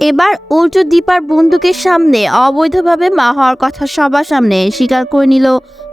এবার উল্টো দীপার বন্দুকের সামনে অবৈধভাবে মা হওয়ার কথা সবার সামনে স্বীকার করে নিল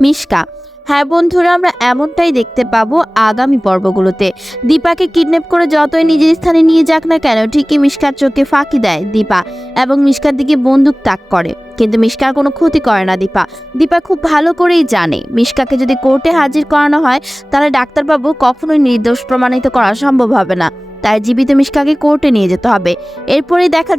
মিশকা। হ্যাঁ বন্ধুরা, আমরা এমনটাই দেখতে পাবো আগামী পর্বগুলোতে। দীপাকে কিডন্যাপ করে যতই নিজের স্থানে নিয়ে যাক না কেন, ঠিকই মিশকার চোখে ফাঁকি দেয় দীপা এবং মিশকার দিকে বন্দুক তাক করে। কিন্তু মিশকার কোনো ক্ষতি করে না দীপা। দীপা খুব ভালো করেই জানে, মিশকাকে যদি কোর্টে হাজির করানো হয়, তাহলে ডাক্তারবাবু কখনোই নির্দোষ প্রমাণিত করা সম্ভব হবে না। তাই জীবিত মিশকাকে কোর্টে নিয়ে যেতে হবে। এরপরেই দেখা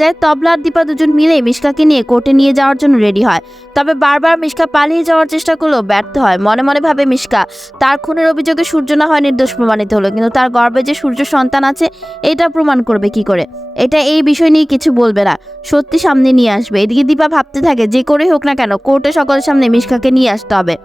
যায় তবলা আর দীপা দুজন মিলে মিশকাকে নিয়ে কোর্টে নিয়ে যাওয়ার জন্য রেডি হয়। তবে বারবার মিশকা পালিয়ে যাওয়ার চেষ্টা করলেও ব্যর্থ হয়। মনে মনে ভাবে মিশকা, তার খুনের অভিযোগে সূর্য না হয় নির্দোষ প্রমাণিত হলো, কিন্তু তার গর্বে যে সূর্য সন্তান আছে, এটা প্রমাণ করবে কি করে? এটা এই বিষয় নিয়ে কিছু বলবে না। সত্যি সামনে নিয়ে আসবে। এদিকে দীপা ভাবতে থাকে, যে করে হোক না কেন, কোর্টে সকলের সামনে মিশকাকে নিয়ে আসতে হবে।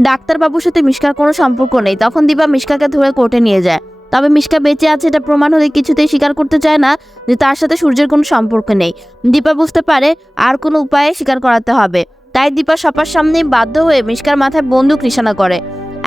ডাক্তারবাবুর সাথে মিশকার কোনো সম্পর্ক নেই। তখন দীপা মিশকাকে ধরে কোর্টে নিয়ে যায়। তবে মিশকা বেঁচে আছে এটা প্রমাণ হলে কিছুতেই স্বীকার করতে চায় না যে তার সাথে সূর্যের কোনো সম্পর্ক নেই। দীপা বুঝতে পারে আর কোনো উপায়ে স্বীকার করাতে হবে। তাই দীপা সবার সামনেই বাধ্য হয়ে মিশকার মাথায় বন্দুক নিশানা করে।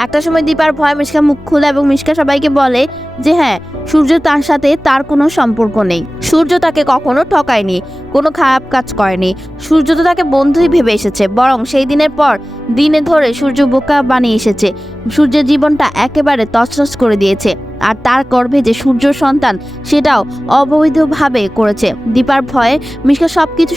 একটা সময় দীপার ভয় মিশকা মুখ খুলে এবং মিশকা সবাইকে বলে যে হ্যাঁ সূর্য তার সাথে তার কোনো সম্পর্ক নেই। সূর্য তাকে কখনো ঠকায়নি, কোনো খারাপ কাজ করেনি। সূর্য তো তাকে বন্ধুই ভেবে এসেছে, বরং সেই দিনের পর দিনে ধরে সূর্য বোকা বানিয়ে এসেছে। সূর্যের জীবনটা একেবারে তছনছ করে দিয়েছে, আর তার গর্ভে যে সূর্য সন্তান, সেটাও অবৈধভাবে করেছে। দীপার ভয়ে মিশকা সব কিছু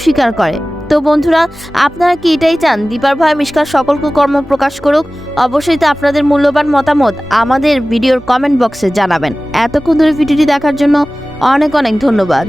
স্বীকার করে। তো বন্ধুরা, আপনারা কি এটাই চান? দীপার ভাই, মিশকার সকল কর্ম প্রকাশ করুক। অবশ্যই তো আপনাদের মূল্যবান মতামত আমাদের ভিডিওর কমেন্ট বক্সে জানাবেন। এতক্ষণ ধরে ভিডিওটি দেখার জন্য অনেক অনেক ধন্যবাদ।